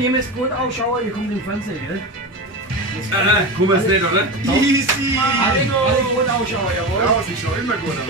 ihr müsst gut ausschauen, ihr kommt im Fernsehen, gell? Äh, komm jetzt nicht, oder? Easy! Alle, alle gut ausschauen, jawohl. Ja, sie schaut immer gut aus.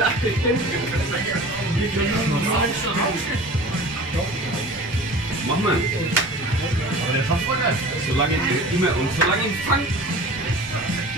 Mach mal. Aber der schafft voll geil. Solange immer und solange im Fang.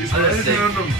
Ist Alles in. Ordnung.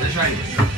Sehr schein.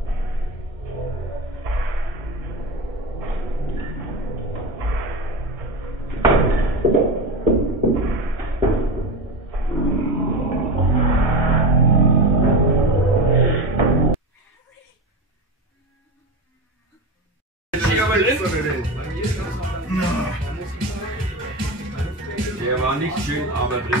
Der war nicht schön, aber drin.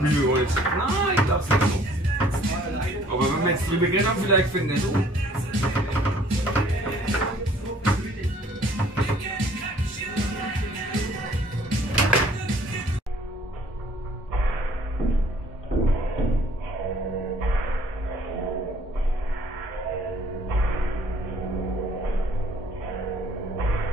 Boah, Müheholz. Nein, ich glaub's nicht so. Aber wenn wir jetzt drüber dann vielleicht finden wir. Hat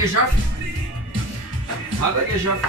geschafft? Hat er geschafft?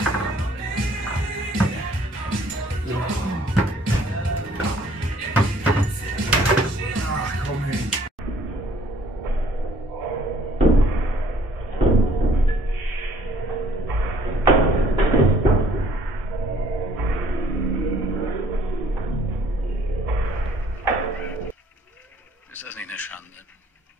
Ist das nicht eine Schande?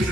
Wie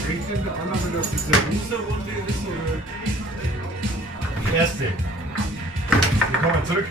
bringt denn der Annahme, dass diese Musterrunde ist? Oder? Die erste. Wir kommen zurück.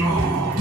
Oh,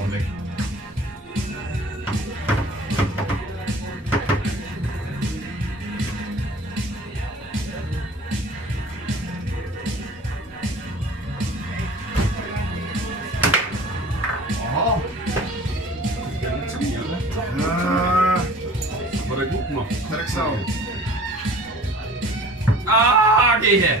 Ah, geh her.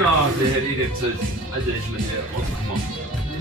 Ja, der hätte ich jetzt. Alter, ich mit der ausgemacht.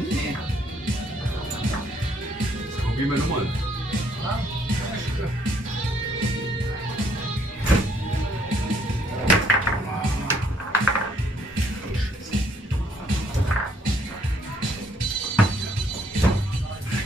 Nee. Jetzt probieren wir nochmal.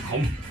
Komm.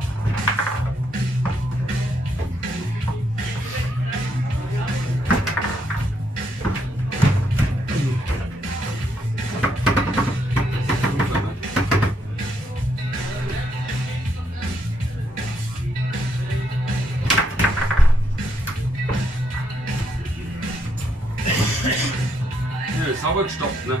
Sauber gestoppt, ne?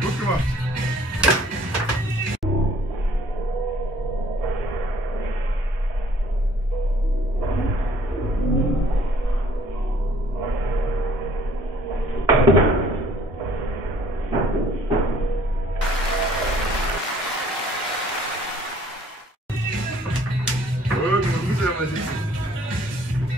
Gut gemacht.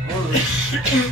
Gut,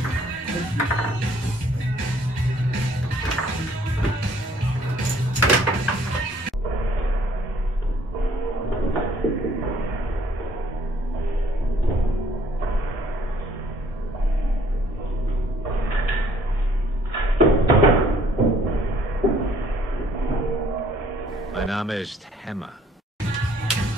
damaged hammer.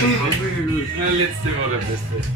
Der Letzte Woche Beste.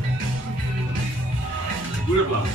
Gute Plan.